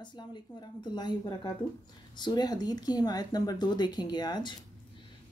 अस्सलाम वालेकुम वरहमतुल्लाहि वबरकातुहू। सूर्य हदीद की हिमायत नंबर दो देखेंगे आज।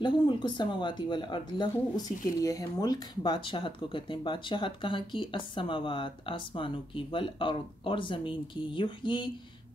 लहू मुल्क समावाती वाला अर्द। लहू उसी के लिए है मुल्क, बादशाहत को कहते हैं। बादशाहत कहाँ की? असमावात आसमानों की। वल अर्द, और ज़मीन की। युह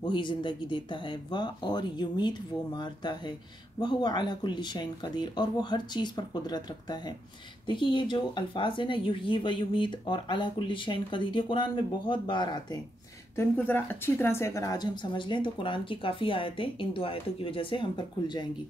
वही ज़िंदगी देता है। वह और युमीत, वो मारता है। वह हुआ अला कुल्ली कदीर, और वो हर चीज़ पर कुदरत रखता है। देखिए, ये जो अल्फाज है ना युही व युमीत और अला कुल्ली कदीर, ये कुरान में बहुत बार आते हैं। तो इनको ज़रा अच्छी तरह से अगर आज हम समझ लें तो कुरान की काफ़ी आयतें इन दो आयतों की वजह से हम पर खुल जाएँगी।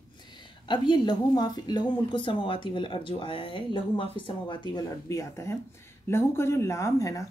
अब ये लहू माफ़ी, लहू मुल्क समावाती वल अर्ज़ जो आया है, लहू माफ़ी समावाती वल अर्ज़ भी आता है। लहू का जो लाम है ना,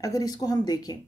अगर इसको हम देखें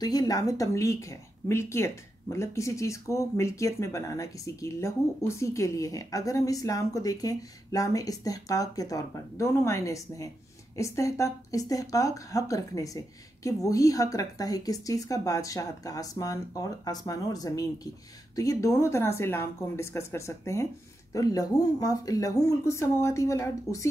तो ये लाम तमलीक है, मिल्कियत मतलब किसी चीज़ को मिल्कियत में बनाना किसी की, लहू उसी के लिए है। अगर हम इस लाम को देखें, लाम इस्तेहकाक के तौर पर, दोनों मायने इसमें हैं। इस्तेहकाक हक रखने से कि वही हक रखता है किस चीज़ का? बादशाहत का, आसमान और, आसमानों और ज़मीन की। तो ये दोनों तरह से लाम को हम डिस्कस कर सकते हैं। तो लहू माफ़, लहू मुल्क समावाती वाल अर्द, उसी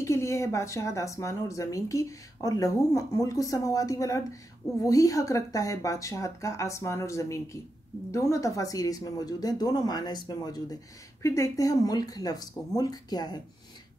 के लिए है बादशाहत, आसमानों और ज़मीन की। और लहू मुल्क समावाती वाल अर्द, वही हक रखता है बादशाहत का, आसमान और ज़मीन की। दोनों तफासिर इसमें मौजूद हैं, दोनों माना इसमें मौजूद है। फिर देखते हैं मुल्क लफ्ज़ को। मुल्क क्या है?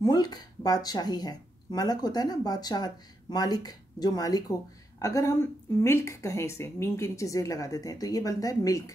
मुल्क बादशाही है। मलक होता है ना, बादशाह, मालिक, जो मालिक हो, अगर हम मिल्क कहें इसे, मीम के नीचे जेर लगा देते हैं तो ये बनता है मिल्क।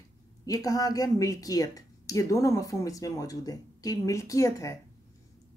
ये कहाँ आ गया? मिल्कियत। ये दोनों मफहम इसमें मौजूद है कि मिल्कियत है।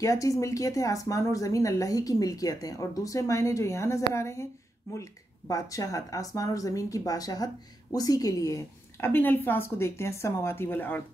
क्या चीज़ मिल्कियत है? आसमान और ज़मीन अल्लाह ही की मिल्कियत है। और दूसरे मायने जो यहाँ नज़र आ रहे हैं, मुल्क, बादशाहत, आसमान और ज़मीन की बादशाहत, उसी के लिए है। अब इन अल्फाज को देखते हैं, समावाती वाला अर्द।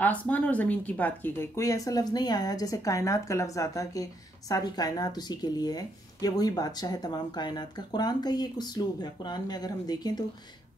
आसमान और ज़मीन की बात की गई। कोई ऐसा लफ्ज़ नहीं आया, जैसे कायनात का लफ्ज़ आता कि सारी कायनात उसी के लिए है। या वही बादशाह है तमाम कायनात का। कुरान का ये एक उसलूब है। कुरान में अगर हम देखें तो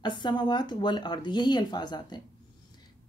असमावात वल अर्द, यही अल्फाज आते हैं।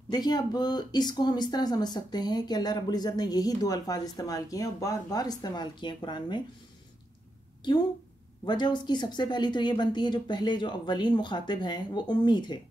देखिए, अब इसको हम इस तरह समझ सकते हैं कि अल्लाह रब्बुल इज़्ज़त ने यही दो अल्फाज इस्तेमाल किए हैं और बार बार इस्तेमाल किए हैं कुरान में। क्यों? वजह उसकी सबसे पहली तो ये बनती है, जो पहले जो अव्वलीन मुखातिब हैं, वो उम्मी थे।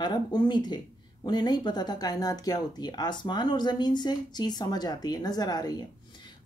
अरब उम्मी थे। उन्हें नहीं पता था कायनात क्या होती है। आसमान और ज़मीन से चीज़ समझ आती है, नज़र आ रही है।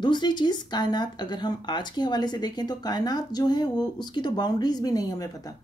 दूसरी चीज़, कायनात, अगर हम आज के हवाले से देखें तो कायनात जो है वो, उसकी तो बाउंड्रीज भी नहीं हमें पता।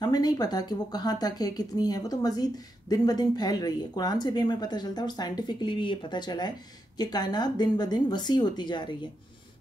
हमें नहीं पता कि वो कहाँ तक है, कितनी है, वो तो मज़ीद दिन ब दिन फैल रही है। कुरान से भी हमें पता चलता है और साइंटिफिकली भी ये पता चला है कि कायनात दिन ब दिन वसी होती जा रही है।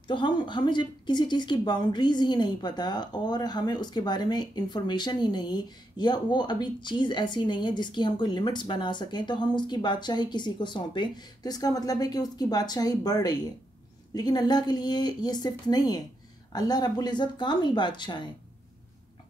तो हम, हमें जब किसी चीज़ की बाउंड्रीज ही नहीं पता और हमें उसके बारे में इंफॉर्मेशन ही नहीं या वो अभी चीज़ ऐसी नहीं है जिसकी हम कोई लिमिट्स बना सकें तो हम उसकी बादशाही किसी को सौंपें तो इसका मतलब है कि उसकी बादशाही बढ़ रही है। लेकिन अल्लाह के लिए ये सिर्फ़ नहीं है। अल्लाह रब्बुल इज़्ज़त कामिल बादशाह हैं।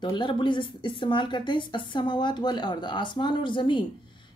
तो अल्लाह रब्बुल इज़्ज़त इस्तेमाल करते हैं असमावात वल अर्द आसमान और ज़मीन।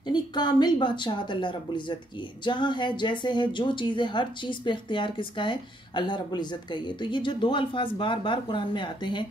यानी कामिल बादशाहत अल्लाह रब्बुल इज़्ज़त की है। जहाँ है जैसे है जो चीज़ है हर चीज़ पे इख्तियार किसका है? अल्लाह रब्बुल इज़्ज़त का ही है। तो ये जो दो अल्फाज बार बार कुरान में आते हैं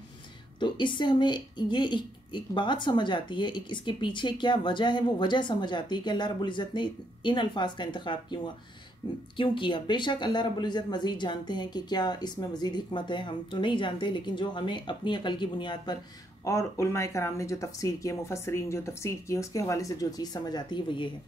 तो इससे हमें ये एक, एक बात समझ आती है एक इसके पीछे क्या वजह है वो वजह समझ आती है कि अल्लाह रब्बुल इज़्ज़त ने इन अल्फाज का इंतखब क्यों हुआ। क्यों किया? बेशक अल्लाह रब्बुल इज़्ज़त मज़ीद जानते हैं कि क्या इसमें मज़ीद हमत है, हम तो नहीं जानते, लेकिन जो हमें अपनी अकल की बुनियाद पर और कराम ने जो तफसीर की है मुफसरीन जो तफसीर की है, उसके हवाले से जो चीज़ समझ आती है वो ये है।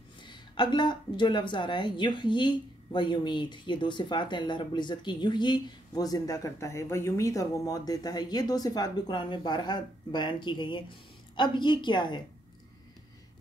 अगला जो लफ्ज़ आ रहा है युही व युमीत, ये दो सिफ़ात हैं अल्लाह रब्बुल इज़्ज़त की युही वो ज़िंदा करता है, व युमीत और वो मौत देता है, ये दो सिफ़ात भी कुरान में बारह बयान की गई हैं। अब ये क्या है?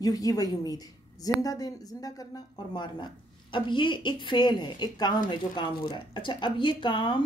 युही व युमीत, ज़िंदा दिन, ज़िंदा करना और मारना। अब ये एक फेल है, एक काम है जो काम हो रहा है। अच्छा अब ये काम,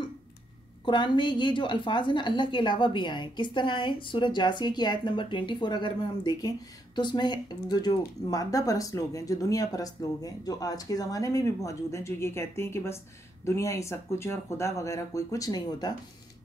कुरान में ये जो अल्फाज है ना, अल्लाह के अलावा भी आए किस तरह आए सूरज जासिया की आयत नंबर ट्वेंटी फोर अगर में हम देखें तो उसमें जो जो मादा परस्त लोग हैं, जो दुनिया परस्त लोग हैं, जो आज के ज़माने में भी मौजूद हैं, जो ये कहते हैं कि बस दुनिया ही सब कुछ है और खुदा वगैरह कोई कुछ नहीं होता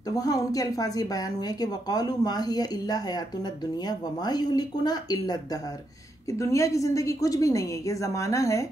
तो वहाँ उनके अल्फाज ये बयान हुए हैं कि वक़ालू माहिया इल्ला हयातुन दुनिया, वमा युलिकुना दहर। कि दुनिया की ज़िंदगी कुछ भी नहीं है, ये ज़माना है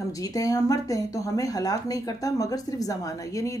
हम जीते हैं, हम मरते हैं तो हमें हलाक नहीं करता, मगर सिर्फ़ ज़माना। यानी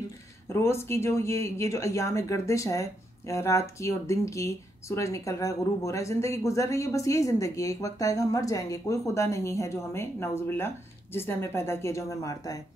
रोज़ की जो ये ये जो अयाम गर्दिश है रात की और दिन की, सूरज निकल रहा है, गुरूब हो रहा है, ज़िंदगी गुजर रही है, बस यही ज़िंदगी है। एक वक्त आएगा, हम मर जाएँगे। कोई खुदा नहीं है जो हमें, नाउजबिल्ला, जिसने हमें पैदा किया, जो हमें मारता है।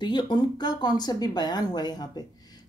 तो ये उनका कॉन्सेप्ट भी बयान हुआ है यहाँ पे।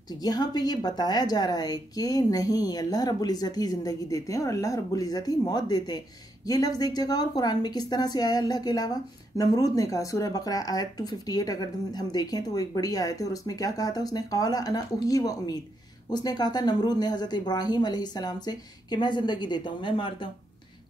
तो यहाँ पे ये बताया जा रहा है कि नहीं, अल्लाह रब्बुल इज़्ज़त ही ज़िंदगी देते हैं और अल्लाह रब्बुल इज़्ज़त ही मौत देते हैं। ये लफ्ज़ एक जगह और कुरान में किस तरह से आया अल्लाह के अलावा? नमरूद ने कहा सूर्य बकरा आयत 258 अगर हम देखें तो वो एक बड़ी आयत है और उसमें क्या कहा था उसने? कौला अना उही व उम्मीद उसने कहा था, नमरूद ने हज़रत इब्राहिम सलाम से कि मैं ज़िंदगी देता हूँ, मैं मारता हूँ।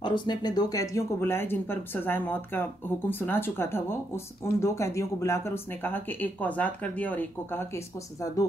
और उसने अपने दो कैदियों को बुलाए जिन पर सजाए मौत का हुक्म सुना चुका था वो। उस, उन दो कैदियों को बुलाकर उसने कहा कि एक को आज़ाद कर दिया और एक को कहा कि इसको सजा दो।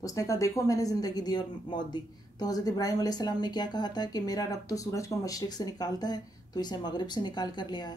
तो उसने कहा, देखो, मैंने ज़िंदगी दी और मौत दी। तो हज़रत इब्राहिम सलाम ने क्या कहा था कि मेरा रब तो सूरज को मशरक से निकालता है तो इसे मगरब से निकाल कर ले आया।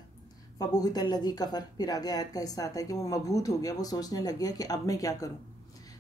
फबूहित लदी कफर। फिर आगे आयत का हिस्सा आता है कि वो मबूत हो गया, वो सोचने लग गया कि अब मैं क्या करूँ।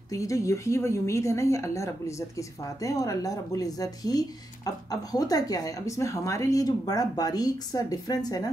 तो ये जो यही व उम्मीद है ना, ये अल्लाह रब्ज़त की सिफात है और अल्लाह रब्ज़त ही अब अब होता क्या है? अब इसमें हमारे लिए जो बड़ा बारीक सा डिफरेंस है ना,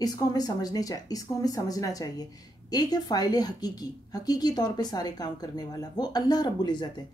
इसको हमें समझने चाहिए इसको हमें समझना चाहिए। एक है फ़ाइल हकीकी। हकीकी तौर पे सारे काम करने वाला। वो अल्लाह रब्ज़त है।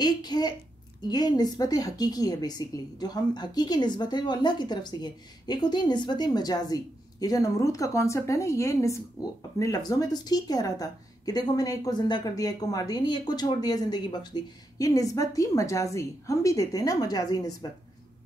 एक है ये नस्बत हकीकी है बेसिकली जो हम, हकीकी नस्बत है वो अल्लाह की तरफ़ से है एक होती है नस्बत मजाजी। ये जो नमरूद का कॉन्सेप्ट है ना, ये वो अपने लफ्ज़ों में तो ठीक कह रहा था कि देखो मैंने एक को ज़िंदा कर दिया, एक को मार दिया, नहीं, एक को छोड़ दिया, ज़िंदगी बख्श दी। ये नस्बत थी मजाजी। हम भी देते हैं ना मजाजी नस्बत।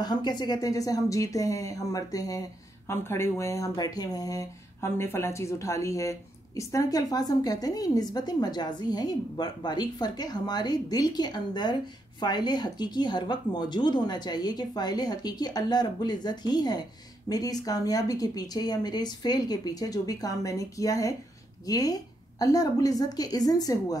हम कैसे कहते हैं? जैसे हम जीते हैं, हम मरते हैं, हम खड़े हुए हैं, हम बैठे हुए हैं, हमने फला चीज़ उठा ली है। इस तरह के अल्फाज हम कहते हैं ना, ये नस्बत मजाजी हैं, ये बारीक फ़र्क है। हमारे दिल के अंदर फ़ाइल हकीकी हर वक्त मौजूद होना चाहिए कि फ़ाइल हकीकी अल्लाह रब्बुल इज़्ज़त ही है। मेरी इस कामयाबी के पीछे या मेरे इस फेल के पीछे जो भी काम मैंने किया है, ये अल्लाह रब्बुल इज़्ज़त के इज़न से हुआ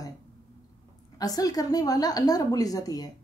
है। असल करने वाला अल्लाह रब्बुल इज़्ज़त ही है।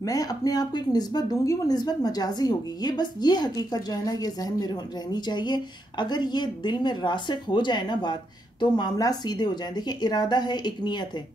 मैं अपने आप को एक नस्बत दूँगी, वो नस्बत मजाजी होगी। ये बस ये हकीकत जो है ना, ये जहन में रहनी चाहिए। अगर ये दिल में रासक हो जाए ना बात तो मामला सीधे हो जाए। देखिए, इरादा है, एक नीयत है।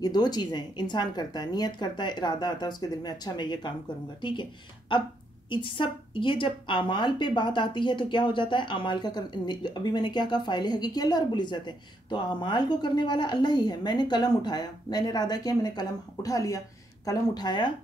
ये दो चीज़ें हैं। इंसान करता है, नीयत करता है, इरादा आता है, उसके दिल में अच्छा मैं ये काम करूँगा, ठीक है? अब इस सब, ये जब अमाल पे बात आती है तो क्या हो जाता है? अमाल का कर अभी मैंने क्या कहा? फ़ाइल कि, अल्लाह रब्बुल इज़्ज़त है। तो अमाल को करने वाला अल्लाह ही है। मैंने कलम उठाया, मैंने इरादा किया, मैंने कलम उठा लिया। कलम उठाया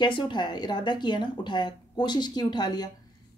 कैसे उठाया? इरादा किया ना, उठाया, कोशिश की, उठा लिया।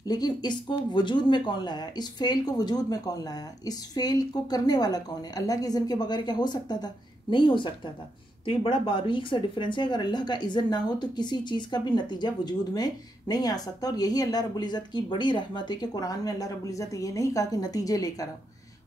लेकिन इसको वजूद में कौन लाया? इस फेल को वजूद में कौन लाया? इस फेल को करने वाला कौन है? अल्लाह के इज़न के बगैर क्या हो सकता था? नहीं हो सकता था। तो ये बड़ा बारीक सा डिफरेंस है। अगर अल्लाह का इज़्ज़त ना हो तो किसी चीज़ का भी नतीजा वजूद में नहीं आ सकता। और यही अल्लाह रबुल्ज़त की बड़ी रहमत है कि कुरान में अल्लाह रबुल्ज़त ये नहीं कहा कि नतीजे लेकर आओ।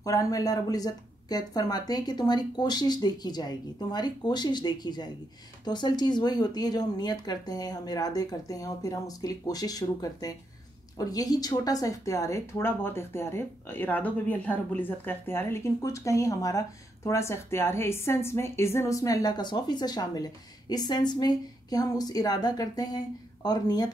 कुरान में अल्लाह रबुल्ज़त कह, फरमाते हैं कि तुम्हारी कोशिश देखी जाएगी, तुम्हारी कोशिश देखी जाएगी। तो असल चीज़ वही होती है जो हम नियत करते हैं, हम इरादे करते हैं और फिर हम उसके लिए कोशिश शुरू करते हैं। और यही छोटा सा इख्तियार है, थोड़ा बहुत इख्तियार है। इरादों पे भी अल्लाह रब्बुल इज़्ज़त का इख्तियार है, लेकिन कुछ कहीं हमारा थोड़ा सा इख्तियार है। इस सेंस में इज़न उसमें अल्लाह का सौ फ़ीसद शामिल है। इस सेंस में कि हम उस इरादा करते हैं और नियत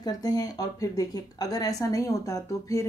करते हैं और फिर देखिए अगर ऐसा नहीं होता तो फिर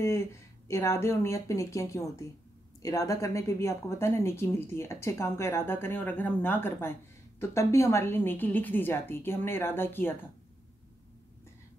इरादे और नियत पे निकियाँ क्यों होती? इरादा करने पे भी आपको पता है ना, नेकी मिलती है। अच्छे काम का इरादा करें और अगर हम ना कर पाएँ तो तब भी हमारे लिए नेकी लिख दी जाती है कि हमने इरादा किया था।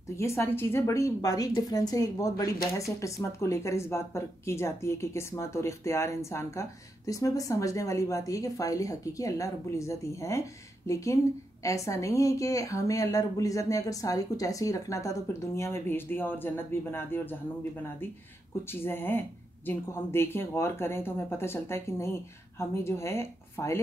तो ये सारी चीज़ें बड़ी बारीक डिफरेंस है, एक बहुत बड़ी बहस है किस्मत को लेकर इस बात पर की जाती है कि किस्मत और इख्तियार इंसान का। तो इसमें बस समझने वाली बात ये कि फ़ाइल हकीकी अल्लाह रब्बुल इज़्ज़त ही है, लेकिन ऐसा नहीं है कि हमें अल्लाह रब्बुल इज़्ज़त ने अगर सारी कुछ ऐसे ही रखना था तो फिर दुनिया में भेज दिया और जन्नत भी बना दी और जहनुम भी बना दी। कुछ चीज़ें हैं जिनको हम देखें, गौर करें तो हमें पता चलता है कि नहीं, हमें जो है, फ़ाइल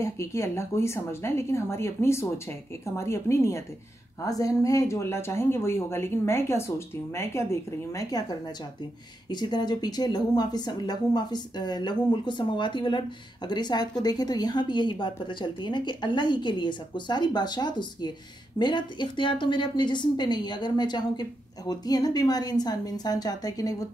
हकीकी अल्लाह को ही समझना है, लेकिन हमारी अपनी सोच है, एक हमारी अपनी नीयत है। हाँ जहन में है, जो अल्लाह चाहेंगे वही होगा, लेकिन मैं क्या सोचती हूँ, मैं क्या देख रही हूँ, मैं क्या करना चाहती हूँ? इसी तरह जो पीछे लहू माफिस लहू माफिस लहू मुल्क समावाती वलट अगर इस आयत को देखें तो यहाँ भी यही बात पता चलती है ना कि अल्लाह ही के लिए सब कुछ, सारी बादशाहत उसकी है। मेरा इख्तियार तो मेरे अपने जिसम पे नहीं है, अगर मैं चाहूँ कि होती है ना बीमारी इंसान में, इंसान चाहता है कि नहीं वो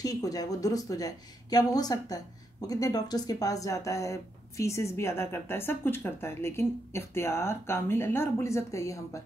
ठीक हो जाए, वो दुरुस्त हो जाए, क्या वो हो सकता है? वो कितने डॉक्टर्स के पास जाता है, फीसेस भी अदा करता है, सब कुछ करता है, लेकिन इख्तियार, कामिल, अल्लाह रब्बुल इज़्ज़त का ये हम पर।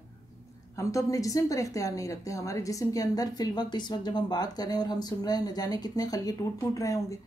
हम तो अपने जिसम पर इख्तियार नहीं रखते, हमारे जिसम के अंदर फिल वक्त, इस वक्त जब हम बात कर रहे हैं और हम सुन रहे हैं, न जाने कितने खलिए टूट फूट रहे होंगे।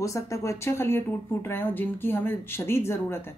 हो सकता है कोई अच्छे खलिए टूट फूट रहे हों जिनकी हमें शदीद ज़रूरत है।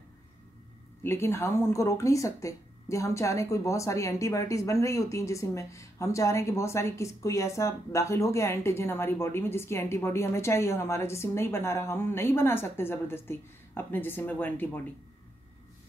लेकिन हम उनको रोक नहीं सकते। जो हम चाह रहे हैं कोई बहुत सारी एंटीबायोटिक्स बन रही होती हैं जिसम में। हम चाह रहे हैं कि बहुत सारी किस, कोई ऐसा दाखिल हो गया एंटीजन हमारी बॉडी में जिसकी एंटीबॉडी हमें चाहिए और हमारा जिसम नहीं बना रहा। हम नहीं बना सकते ज़बरदस्ती अपने जिसम में वो एंटीबॉडी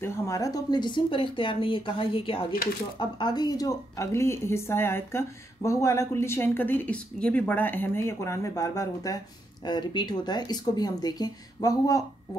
तो हमारा तो अपने जिसम पर इख्तियार नहीं है। कहा यह कि आगे कुछ हो। अब आगे ये जो अगली हिस्सा है आयत का, वह अला कुल्ली शैन कदीर, इस, ये भी बड़ा अहम है, यह कुरान में बार बार होता है रिपीट होता है, इसको भी हम देखें। वह हुआ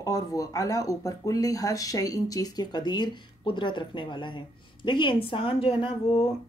और वो, अला ऊपर कुल्ली हर शय इन चीज़ के कदीर कुदरत रखने वाला है। देखिए, इंसान जो है ना, वो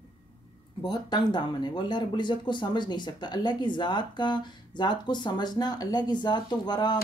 बहुत तंग दामन है। वो अल्लाह रबुल्ज़त को समझ नहीं सकता। अल्लाह की ज़ात का, ज़ात को समझना, अल्लाह की ज़ात तो वरा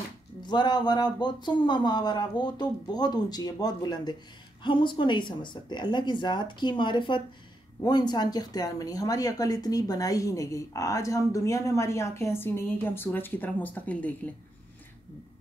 वरा वरा, बहुत सुम्मा मावरा वो तो बहुत ऊँची है, बहुत बुलंद है। हम उसको नहीं समझ सकते। अल्लाह की ज़ात की मारिफत वो इंसान के अख्तियार में नहीं। हमारी अकल इतनी बनाई ही नहीं गई। आज हम दुनिया में हमारी आँखें ऐसी नहीं है कि हम सूरज की तरफ़ मुस्तकिल देख लें।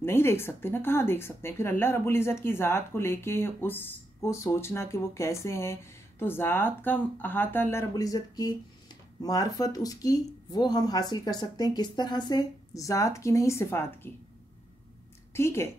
नहीं देख सकते, ना कहाँ देख सकते हैं? फिर अल्लाह रबुल इज़्ज़त की ज़ात को लेके उसको सोचना कि वो कैसे हैं तो ज़ात का अहाता अल्लाह रबुल्ज़त की मार्फत उसकी वो हम हासिल कर सकते हैं किस तरह से? ज़ात की नहीं, सिफात की। ठीक है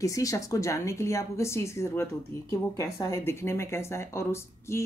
किसी शख्स को जानने के लिए आपको किस चीज़ की ज़रूरत होती है? कि वो कैसा है, दिखने में कैसा है और उसकी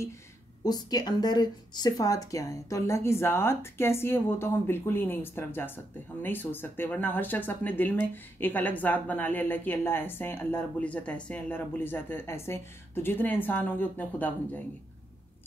उसके अंदर सिफात क्या है? तो अल्लाह की ज़ात कैसी है, वो तो हम बिल्कुल ही नहीं उस तरफ़ जा सकते, हम नहीं सोच सकते। वरना हर शख्स अपने दिल में एक अलग ज़ात बना ले, अल्लाह की अल्लाह ऐसे हैं, अल्लाह रब्बुल इज़्ज़त ऐसे हैं, अल्लाह रब्बुल इज़्ज़त ऐसे तो जितने इंसान होंगे उतने खुदा बन जाएँगे।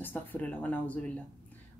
अस्तफ़िर वनाउज़बिल्ला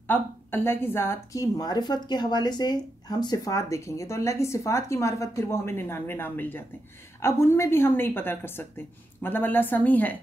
अब अल्लाह की ज़ात की मारिफत के हवाले से हम सिफ़ात देखेंगे तो अल्लाह की सिफ़ात की मारिफत फिर वो हमें निन्यानवे नाम मिल जाते हैं। अब उनमें भी हम नहीं पता कर सकते। मतलब अल्लाह समी है,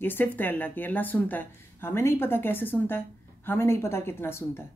ये सिफ्त है अल्लाह की, अल्लाह सुनता है। हमें नहीं पता कैसे सुनता है, हमें नहीं पता कितना सुनता है।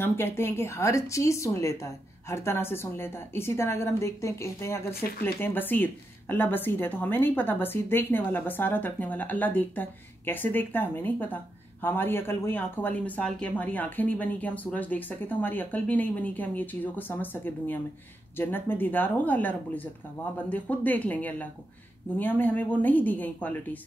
हम कहते हैं कि हर चीज़ सुन लेता है, हर तरह से सुन लेता है। इसी तरह अगर हम देखते हैं, कहते हैं, अगर सिर्फ़ लेते हैं बसीर, अल्लाह बसीर है तो हमें नहीं पता बसीर देखने वाला, बसारत रखने वाला, अल्लाह देखता है। कैसे देखता है, हमें नहीं पता। हमारी अकल वही आँखों वाली मिसाल की हमारी आँखें नहीं बनी कि हम सूरज देख सके तो हमारी अकल भी नहीं बनी कि हम ये चीज़ों को समझ सके दुनिया में। जन्नत में दीदार होगा अल्लाह रब्बुल इज़्ज़त का, वहाँ बंदे खुद देख लेंगे अल्लाह को। दुनिया में हमें वो नहीं दी गई क्वालिटीज़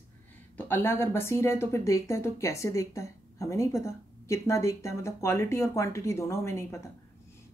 तो अल्लाह अगर बसीर है तो फिर देखता है तो कैसे देखता है? हमें नहीं पता। कितना देखता है? मतलब क्वालिटी और क्वांटिटी दोनों हमें नहीं पता।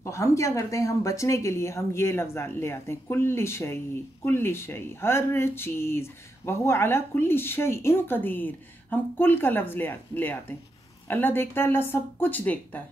तो हम क्या करते हैं? हम बचने के लिए हम ये लफ्ज़ ले आते हैं कुल्ली शई कुल्ली शई हर चीज़। वह आला कुल्ली शई इन कदीर। हम कुल का लफ्ज़ ले, आ, ले आते हैं। अल्लाह देखता है अल्लाह सब कुछ देखता है।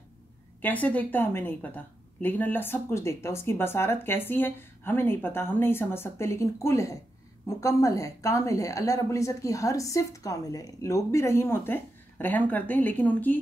कैसे देखता है? हमें नहीं पता। लेकिन अल्लाह सब कुछ देखता है। उसकी बसारत कैसी है? हमें नहीं पता। हम नहीं समझ सकते लेकिन कुल है। मुकम्मल है, कामिल है। अल्लाह रब्बुल इज़्ज़त की हर सिफ्त कामिल है। लोग भी रहीम होते हैं, रहम करते हैं, लेकिन उनकी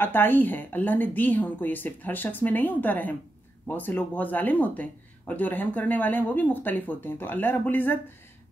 अताई है। अल्लाह ने दी है उनको ये सिफ्त। हर शख्स में नहीं होता रहम। बहुत से लोग बहुत जालिम होते हैं और जो रहम करने वाले हैं वो भी मुख्तलिफ़ होते हैं। तो अल्लाह रब्बुल इज़्ज़त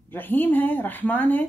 रहीम है, रहमान है,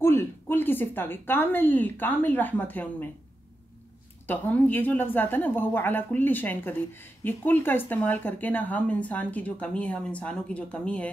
कुल कुल की सिफ्त आ गई। कामिल कामिल रहमत है उनमें। तो हम ये जो लफ्ज़ आता है ना, वह अला कुल्ली शैन कदीर। ये कुल का इस्तेमाल करके ना, हम इंसान की जो कमी है, हम इंसानों की जो कमी है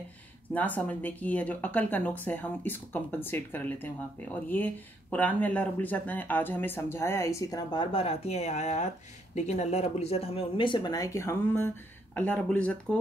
ना समझने की या जो अकल का नुक्स है, हम इसको कंपनसेट कर लेते हैं वहाँ पे। और ये कुरान में अल्लाह रबुल्ज़त ने आज हमें समझाया, इसी तरह बार बार आती हैं आयात। लेकिन अल्लाह रबुल्ज़त हमें उनमें से बनाए कि हम अल्लाह रबुल्ज़त को,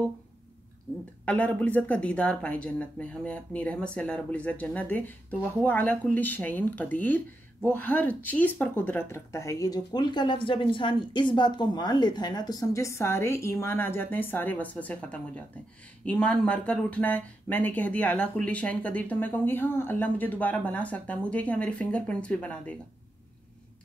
अल्लाह रबुल्ज़त का दीदार पाए जन्नत में। हमें अपनी रहमत से अल्लाह रबुल्ज़त जन्नत दे। तो वह हुआ अला कुल्ली शैन कदीर। वो हर चीज़ पर कुदरत रखता है। ये जो कुल का लफ्ज़ जब इंसान इस बात को मान लेता है ना तो समझे सारे ईमान आ जाते हैं, सारे वसवसे ख़त्म हो जाते हैं। ईमान मरकर उठना है, मैंने कह दिया, अला कुल्ली शैन कदीर तो मैं कहूँगी हाँ अल्लाह मुझे दोबारा बना सकता है, मुझे क्या मेरे फिंगरप्रिंट्स भी बना देगा।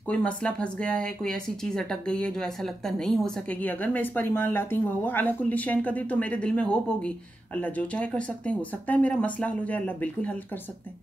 कोई मसला फंस गया है, कोई ऐसी चीज़ अटक गई है जो ऐसा लगता नहीं हो सकेगी। अगर मैं इस पर ईमान लाती हूँ, वह अला कुल्ली शैन कदीर तो मेरे दिल में होप होगी। अल्लाह जो चाहे कर सकते हैं, हो सकता है मेरा मसला हल हो जाए, अल्लाह बिल्कुल हल कर सकते हैं।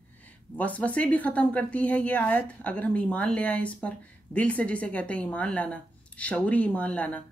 वसवसे भी ख़त्म करती है ये आयत, अगर हम ईमान ले आए इस पर। दिल से जिसे कहते हैं ईमान लाना, शौरी ईमान लाना।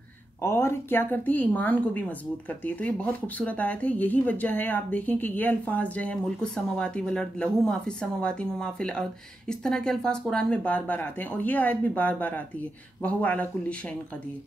और क्या करती है? ईमान को भी मज़बूत करती है। तो ये बहुत खूबसूरत आयत है। यही वजह है, आप देखें कि ये अल्फाज जो है, मुल्क समवाती वलर्द लहू माफिस समवाती मुमाफिल अर्द, इस तरह के अल्फाज कुरान में बार बार आते हैं। और ये आयत भी बार बार आती है। वह अला कुल्ली शैन कदीर।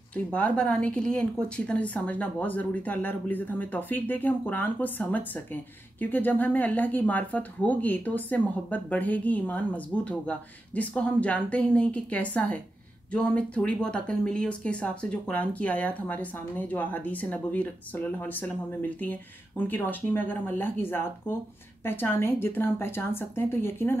तो ये बार बार आने के लिए इनको अच्छी तरह से समझना बहुत ज़रूरी था। अल्लाह रबुल इज़्ज़त हमें तौफीक दे कि हम कुरान को समझ सकें, क्योंकि जब हमें अल्लाह की मार्फत होगी तो उससे मोहब्बत बढ़ेगी, ईमान मज़बूत होगा। जिसको हम जानते ही नहीं कि कैसा है, जो हमें थोड़ी बहुत अकल मिली है, उसके हिसाब से जो कुरान की आयत हमारे सामने, जो अहादीस नबवी सल्लल्लाहु अलैहि वसल्लम हमें मिलती हैं, उनकी रोशनी में अगर हम अल्लाह की ज़ात को पहचाने, जितना हम पहचान सकते हैं तो यकीनन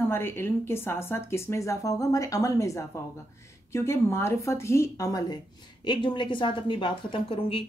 हमारे इल्म के साथ साथ किसमें इजाफा होगा? हमारे अमल में इजाफा होगा। क्योंकि मार्फत ही अमल है। एक जुमले के साथ अपनी बात ख़त्म करूँगी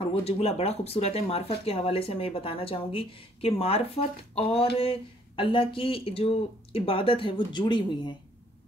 और वो जुमला बड़ा खूबसूरत है। मार्फत के हवाले से मैं ये बताना चाहूँगी कि मार्फत और अल्लाह की जो इबादत है, वो जुड़ी हुई है।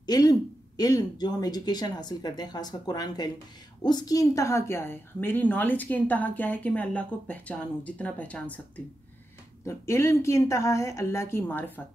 इल्म इल्म जो हम एजुकेशन हासिल करते हैं, खासकर कुरान का इल्म, उसकी इंतहा क्या है? मेरी नॉलेज की इंतहा क्या है कि मैं अल्लाह को पहचानूँ, जितना पहचान सकती हूँ। तो इल्म की इंतहा है अल्लाह की मार्फत।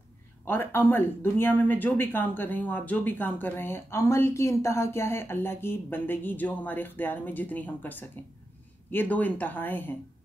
और अमल, दुनिया में मैं जो भी काम कर रही हूँ, आप जो भी काम कर रहे हैं, अमल की इंतहा क्या है? अल्लाह की बंदगी जो हमारे इख्तियार में जितनी हम कर सकें। ये दो इंतहाएँ हैं।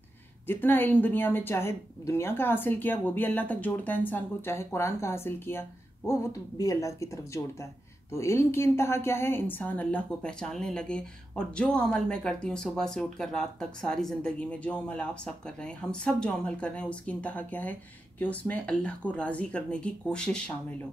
जितना इल्म दुनिया में चाहे दुनिया का हासिल किया, वो भी अल्लाह तक जोड़ता है इंसान को, चाहे कुरान का हासिल किया, वो वो तो भी अल्लाह की तरफ़ जोड़ता है। तो इल्म की इंतहा क्या है? इंसान अल्लाह को पहचानने लगे और जो अमल मैं करती हूँ, सुबह से उठकर रात तक सारी ज़िंदगी में जो अमल आप सब कर रहे हैं, हम सब जो अमल कर रहे हैं, उसकी इंतहा क्या है कि उसमें अल्लाह को राज़ी करने की कोशिश शामिल हो।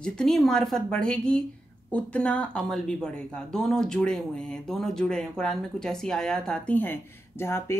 जितनी मार्फत बढ़ेगी, उतना अमल भी बढ़ेगा। दोनों जुड़े हुए हैं, दोनों जुड़े हैं। कुरान में कुछ ऐसी आयात आती हैं जहाँ पे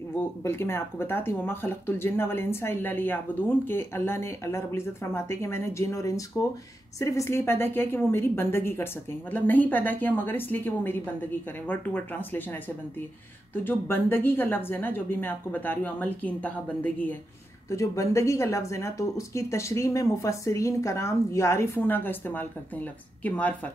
वो, बल्कि मैं आपको बताती हूँ, वमा खलकतुलजन्ना वल इंसा याबदून के अल्लाह ने, अल्लाह रबुल्ज़त फरमाते कि मैंने जिन और इंस को सिर्फ़ इसलिए पैदा किया कि वो मेरी बंदगी कर सकें। मतलब नहीं पैदा किया, मगर इसलिए कि वो मेरी बंदगी करें। वर्ड टू वर्ड ट्रांसलेशन ऐसे बनती है। तो जो बंदगी का लफ्ज़ है ना, जो भी मैं आपको बता रही हूँ, अमल की इंतहा बंदगी है। तो जो बंदगी का लफ्ज़ है ना तो उसकी तशरी में मुफसरीन कराम यारिफूना का इस्तेमाल करते हैं लफ्ज़, कि मार्फत।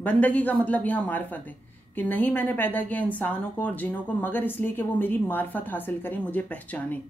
बंदगी का मतलब यहाँ मार्फत है, कि नहीं मैंने पैदा किया इंसानों को और जिनों को, मगर इसलिए कि वो मेरी मार्फत हासिल करें, मुझे पहचाने।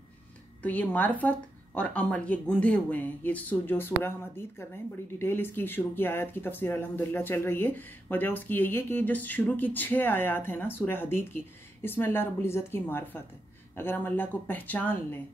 तो ये मार्फत और अमल, ये गुंधे हुए हैं। ये जो सूरह हम हदीद कर रहे हैं, बड़ी डिटेल इसकी शुरू की आयत की तफसीर अल्हम्दुलिल्लाह चल रही है। वजह उसकी यही है कि जो शुरू की छः आयत है ना सूर्य हदीद की, इसमें अल्लाह रबुल्ज़त की मार्फत है। अगर हम अल्लाह को पहचान लें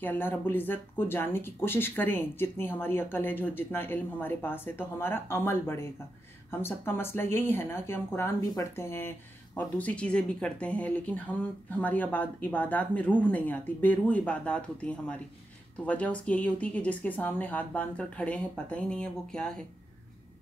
कि अल्लाह रबुल्ज़त को जानने की कोशिश करें, जितनी हमारी अकल है, जो जितना इल्म हमारे पास है तो हमारा अमल बढ़ेगा। हम सबका मसला यही है ना कि हम कुरान भी पढ़ते हैं और दूसरी चीज़ें भी करते हैं, लेकिन हम, हमारी इबादत में रूह नहीं आती, बेरूह इबादत होती है हमारी। तो वजह उसकी यही होती है कि जिसके सामने हाथ बाँध कर खड़े हैं, पता ही नहीं है वो क्या है।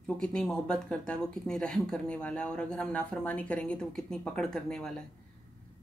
वो कितनी मोहब्बत करता है, वो कितनी रहम करने वाला है, और अगर हम नाफरमानी करेंगे तो वो कितनी पकड़ करने वाला है।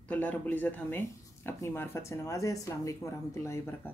तो अल्लाह रबुल्ज़त हमें अपनी मार्फत से नवाजे। असल वरहमल वर्का